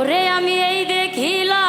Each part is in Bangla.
ওরে আমি এই দেখিলাম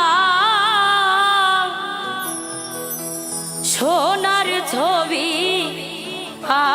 সোনার ছবি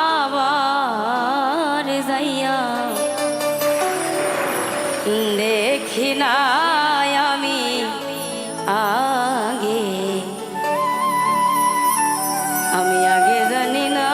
আবার যাইয়া দেখি নাই আমি আগে। আমি আগে জানি না।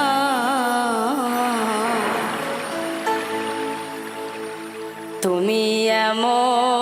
তুমি এমন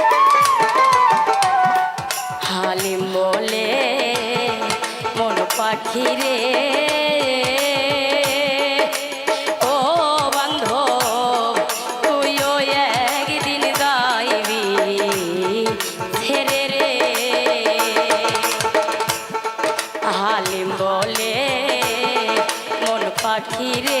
মন